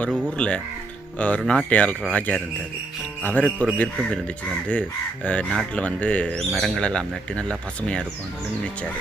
ஒரு ஊரில் ஒரு நாட்டையாள் ராஜா இருந்தார். அவருக்கு ஒரு விருப்பம் இருந்துச்சு வந்து நாட்டில் வந்து மரங்களெல்லாம் நட்டு நல்லா பசுமையாக இருக்கும்னு நினைச்சார்.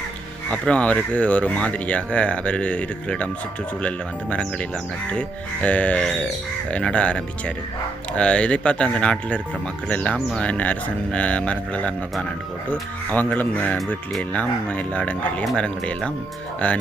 அப்புறம் அவருக்கு ஒரு மாதிரியாக அவர் இருக்கிற இடம் சுற்றுச்சூழலில் வந்து மரங்கள் எல்லாம் நட்டு நட ஆரம்பித்தார் இதை பார்த்து அந்த நாட்டில் இருக்கிற மக்கள் எல்லாம் அரசன் மரங்களெல்லாம் மரங்கள் எல்லாம் போட்டு அவங்களும் வீட்டிலையெல்லாம் வீட்டில எல்லாம் எல்லா இடங்கள்லேயும் மரங்களை எல்லாம்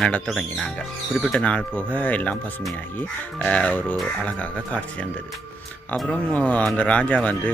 நட தொடங்கினாங்க. குறிப்பிட்ட நாள் போக எல்லாம் பசுமையாகி ஒரு அழகாக காட்சி தந்தது. அப்புறம் அந்த ராஜா வந்து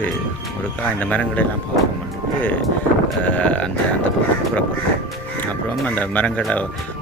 ஒருக்கா இந்த மரங்களை எல்லாம் பார்க்கும் அந்த அந்த பக்கம் புறப்பட்டார் அப்புறம் அந்த மரங்களை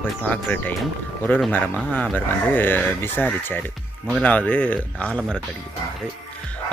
போய் பார்க்குற டைம் ஒரு ஒரு மரமாக அவர் வந்து விசாரித்தார் முதலாவது ஆலமரத்தடிக்கு போனார்.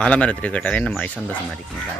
ஆலமரத்துக்கு கேட்டாலே நம்ம ஐசந்தோஷமாக இருக்கீங்களா?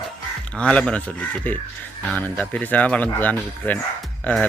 ஆலமரம் சொல்லிச்சுது நான் இந்த பெருசாக வளர்ந்து தான் இருக்கிறேன்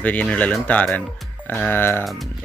பெரிய நிழலும் தாரன்.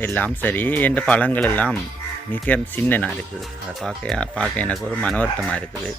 எல்லாம் சரி என் பழங்கள் எல்லாம் மிக சின்னனாக இருக்குது. அதை பார்க்க பார்க்க எனக்கு ஒரு மன வருத்தமாக இருக்குது.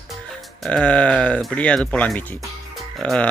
இப்படி அது புலம்பிச்சு.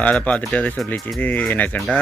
அதை பார்த்துட்டு அதை சொல்லிச்சு. இது எனக்குண்டா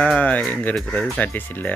இங்கே இருக்கிறது சட்டிஸ் இல்லை.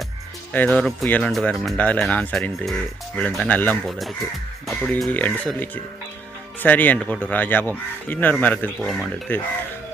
ஏதோ ஒரு புயல் ஒன்று வருமெண்டா அதில் நான் சரிந்து விழுந்தா நல்லம் போல் இருக்குது அப்படி என்று சொல்லிச்சு. சரி என்று போட்டு ராஜாவும் இன்னொரு மரத்துக்கு போகமாட்டது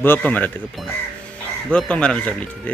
வேப்ப மரத்துக்கு போனேன் வேப்ப மரம் சொல்லிச்சுது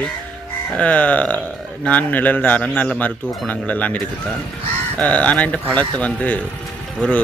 நான் நிழல்தாரன் நல்ல மருத்துவ குணங்கள் எல்லாம் இருக்குதான் ஆனால் இந்த பழத்தை வந்து ஒரு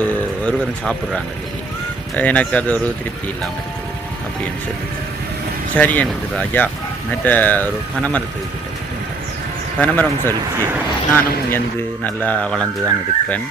ஒருவரும் சாப்பிட்றாங்க. எனக்கு அது ஒரு திருப்தி இல்லாமல் இருக்குது அப்படின்னு சொல்லிச்சு. சரி எனக்கு ராஜா? மற்ற ஒரு பனைமரத்துக்கு பனைமரம் சொல்லிச்சு நானும் எந்து நல்லா வளர்ந்து தான் இருக்கிறேன்.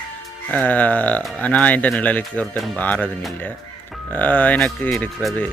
ஆனால் எந்த நிழலுக்கு ஒருத்தரும் பாரதும் இல்லை. எனக்கு இருக்கிறது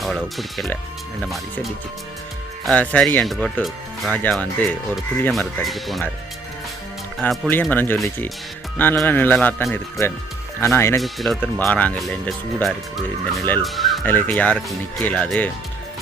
அவ்வளவு பிடிக்கல. இந்த மாதிரி சொல்லிச்சு. சரி என்று போட்டு ராஜா வந்து ஒரு புளிய மரத்தடிக்கு போனார். புளிய மரம் சொல்லிச்சு நான் நிழலாக நிழலாகத்தான் இருக்கிறேன். ஆனால் எனக்கு சில ஒருத்தர் மாறாங்க இல்லை. இந்த சூடாக இருக்குது இந்த நிழல் அதுக்கு யாருக்கும் நிற்க இல்லாது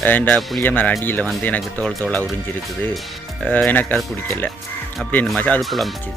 இந்த புளிய மரம் அடியில் வந்து எனக்கு தோல் தோலாக உறிஞ்சிருக்குது? எனக்கு அது பிடிக்கல. அப்படின்னு மாதிரி அது புலம்பிச்சு.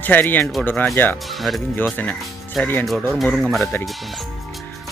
சரி என்று போட்டு ராஜா அவருக்கு யோசனை. சரி என்று போட்டு ஒரு முருங்கை மரத்தடிக்கு போனார்.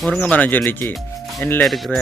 முருங்கை மரம் சொல்லிச்சு என்னில் இருக்கிற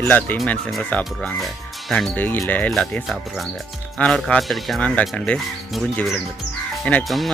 எல்லாத்தையும் மனுஷங்க சாப்பிட்றாங்க. தண்டு இலை எல்லாத்தையும் சாப்பிட்றாங்க. ஆனால் ஒரு காற்றடிச்சானா டக்கண்டு முறிஞ்சு விழுந்தது. எனக்கும்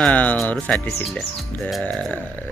ஒரு சட்டிஸ் இல்லை. இந்த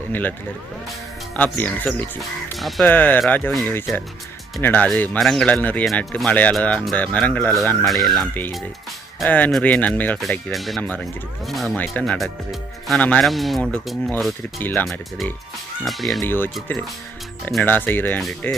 நிலத்தில் இருக்கிறது. அப்படின்னு சொல்லிச்சு. அப்போ ராஜாவும் யோசிச்சார் என்னடா அது? மரங்களால் நிறைய நட்டு மழையால் தான் அந்த மரங்களால் தான் மழையெல்லாம் பெய்யுது. நிறைய நன்மைகள் கிடைக்குதுன்ட்டு நம்ம அறிஞ்சிருக்கோம் அது மாதிரி தான் நடக்குது. ஆனால் மரம் ஒன்றுக்கும் ஒரு திருப்தி இல்லாமல் இருக்குது. அப்படி என்று யோசிச்சுட்டு என்னடா செய்கிறேன்ட்டு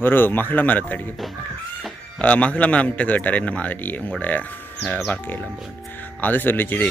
ஒரு மகள மரத்தடிக்கு போனார். ஆஹ், மகள மரம்கிட்ட கேட்டார் என்ன மாதிரி உங்களோட வாழ்க்கையெல்லாம் போகணும் அது சொல்லிச்சுது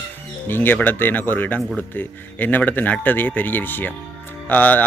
நீங்கள் விடத்தை எனக்கு ஒரு இடம் கொடுத்து என்னை விடத்தை நட்டதே பெரிய விஷயம்.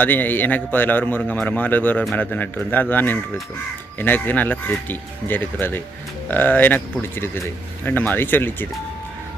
அது எனக்கு பதில் ஒரு முருங்கை மரமோ அல்லது வேறு ஒரு மரத்தை நட்டிருந்தா அதுதான் நின்று இருக்கும் எனக்கு நல்ல திருப்தி இங்கே இருக்கிறது. எனக்கு பிடிச்சிருக்குது. இந்த மாதிரி சொல்லிச்சுது.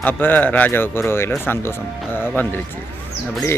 அப்போ ராஜாவுக்கு ஒரு வகையில் சந்தோஷம் வந்துருச்சு. அப்படி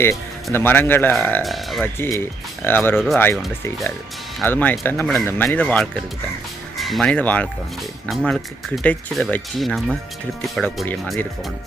அந்த மரங்களை வச்சு அவர் ஒரு ஆய்வு செய்தார். அது மாதிரி தான் நம்மள இந்த மனித வாழ்க்கை இருக்குது மனித வாழ்க்கை வந்து நம்மளுக்கு கிடைச்சதை வச்சு நம்ம திருப்திப்படக்கூடிய மாதிரி இருக்கணும்.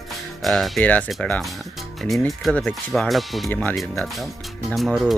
பேராசைப்படாமல் நினைக்கிறத வச்சு வாழக்கூடிய மாதிரி இருந்தால் தான் நம்ம ஒரு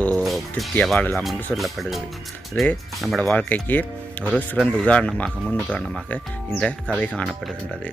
திருப்தியாக வாழலாம் என்று சொல்லப்படுகிறது. இது நம்மளோட வாழ்க்கைக்கு ஒரு சிறந்த உதாரணமாக முன்னுதாரணமாக இந்த கதை காணப்படுகின்றது.